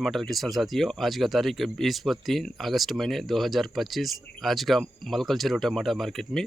टमाटर किसान साथियों? आज का तारीख बीस व तीन अगस्त महीने 2025 आज का मलकलचेरो टमाटर मार्केट में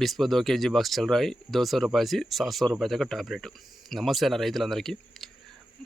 बीस व दो के जी बाक्स चल रहा है। दो सौ रुपये से सात सौ रुपये तक టాప్ రేటు నమస్తే నా రైతులందరికీ।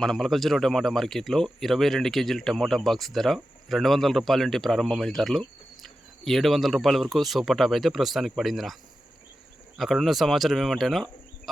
మన మలకల్చెరువు టమాటా మార్కెట్లో ఇరవై రెండు కేజీల టమాటా బాక్స్ ధర రెండు వందల రూపాయల నుండి ప్రారంభమైన ధరలు ఏడు వందల రూపాయల వరకు సూపర్ టాప్ అయితే ప్రస్తుతానికి పడిందినా అక్కడ ఉన్న సమాచారం ఏమంటేనా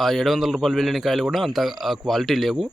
ఆ ఏడు వందల రూపాయలు వెళ్ళిన కాయలు కూడా అంత క్వాలిటీ లేవు.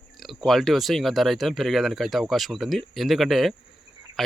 క్వాలిటీ వస్తే ఇంకా ధర అయితే పెరిగేదానికి అయితే అవకాశం ఉంటుంది. ఎందుకంటే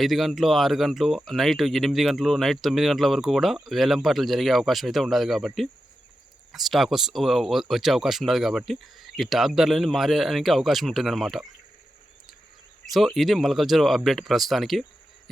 ఐదు గంటలు ఆరు గంటలు నైట్ ఎనిమిది గంటలు నైట్ తొమ్మిది గంటల వరకు కూడా వేలంపాట్లు జరిగే అవకాశం అయితే ఉండదు కాబట్టి స్టాక్ వచ్చే అవకాశం ఉండదు కాబట్టి ఈ టాప్ ధరలని మారేదానికి అవకాశం ఉంటుందన్నమాట. సో ఇది మలకల్చర్ అప్డేట్ ప్రస్తుతానికి.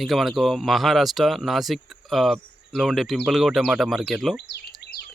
ఇంకా మనకు మహారాష్ట్ర నాసిక్లో ఉండే పింపుల్గో టమాటా మార్కెట్లో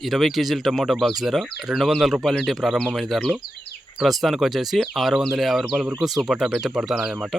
ఇరవై కేజీల టమాటా బాక్స్ ధర రెండు వందల రూపాయల నుండి ప్రారంభమైన ధరలు. ప్రస్తుతానికి వచ్చేసి ఆరు వందల యాభై రూపాయల వరకు సూపర్ టాప్ అయితే పడతానమాట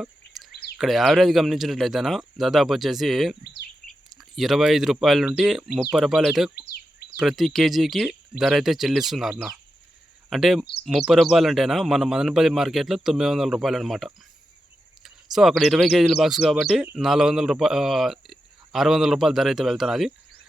ఇక్కడ యావరేజ్ గమనించినట్లయితేనా దాదాపు వచ్చేసి ఇరవై ఐదు రూపాయల నుండి ముప్పై రూపాయలు అయితే ప్రతి కేజీకి ధర అయితే చెల్లిస్తున్నారు అంటే ముప్పై రూపాయలు అంటేనా మన మదనపల్లి మార్కెట్లో తొమ్మిది వందల రూపాయలు అనమాట సో అక్కడ ఇరవై కేజీల బాక్స్ కాబట్టి నాలుగు వందల రూపాయ ఆరు వందల రూపాయల ధర అయితే వెళ్తున్నది.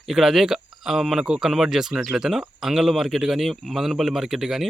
ఇక్కడ అదే క- మనకు కన్వర్ట్ చేసుకున్నట్లయితేనా అంగళ్ళు మార్కెట్ కానీ మదనపల్లి మార్కెట్ కానీ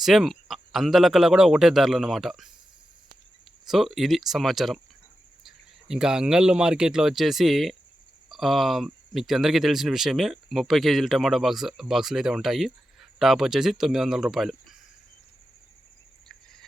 సేమ్ అందలకల్లా కూడా ఒకటే ధరలు అనమాట సో ఇది సమాచారం. ఇంకా అంగళ్ళు మార్కెట్లో వచ్చేసి మీకు అందరికీ తెలిసిన విషయమే ముప్పై కేజీల టమాటో బాక్స్ బాక్సులు అయితే ఉంటాయి. టాప్ వచ్చేసి తొమ్మిది వందల రూపాయలు.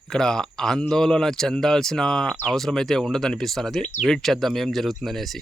ఇక్కడ ఆందోళన చెందాల్సిన అవసరం అయితే ఉండదనిపిస్తున్నది వెయిట్ చేద్దాం ఏం జరుగుతుందనేసి.